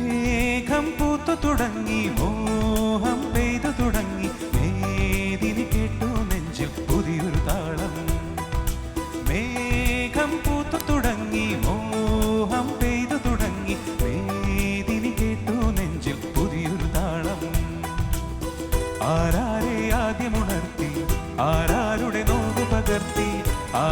മേഘം പൂത്തു തുടങ്ങി മോഹം പെയ്തു തുടങ്ങി.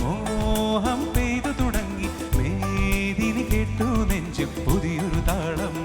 മോഹം പെയ്തു തുടങ്ങി. മേദിനി കേട്ടു നെഞ്ചു പുതിയൊരു താളം.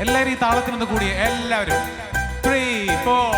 എല്ലാവരും ഈ താളത്തിനൊന്ന് കൂടിയേ എല്ലാവരും. ത്രീ ഫോർ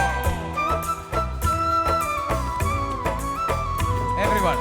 എവറി വൺ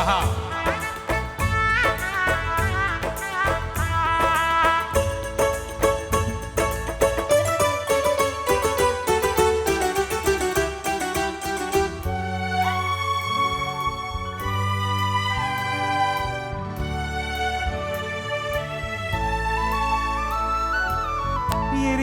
ആഹാ.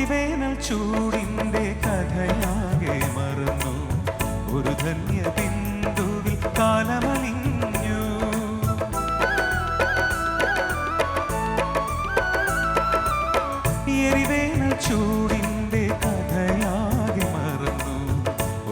എരിവേനൽ ചൂടിന്റെ കഥയാകെ മറന്നു. ഒരു ധന്യ ബിന്ദുവിൽ കാലമലിഞ്ഞു എരിവേനൽ ചൂടിന്റെ കഥയാകെ മറന്നു.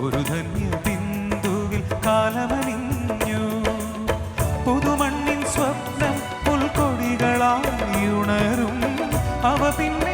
ഒരു ധന്യ ബിന്ദുവിൽ കാലമലിഞ്ഞു പുതുമണ്ണിൻ സ്വപ്നം പുൽക്കൊടികളായി ഉണരും അവ പിന്നെ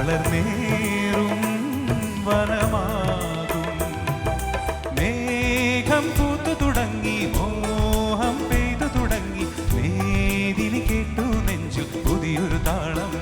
വളർന്നേറും വനമാകും. മേഘം പൂത്തു തുടങ്ങി മോഹം പെയ്തു തുടങ്ങി. വേദിനി കേട്ടു നെഞ്ചു പുതിയൊരു താളം.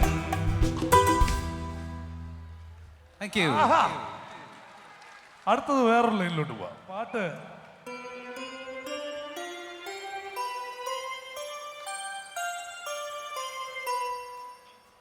താങ്ക് യു അടുത്തത് വേറൊരു ലൈനിലോട്ട് പോവാം. പാട്ട്.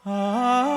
ആ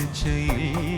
കാഴ്ചയിൽ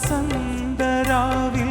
വസന്തരാവിൽ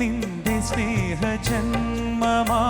നിന്റെ സ്നേഹജന്മമാ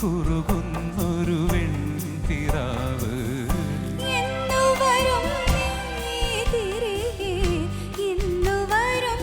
കുറുകുന്നൊരു വെൺതിറാവ് എന്നു വരും നീ. തിരികെ എന്നു വരും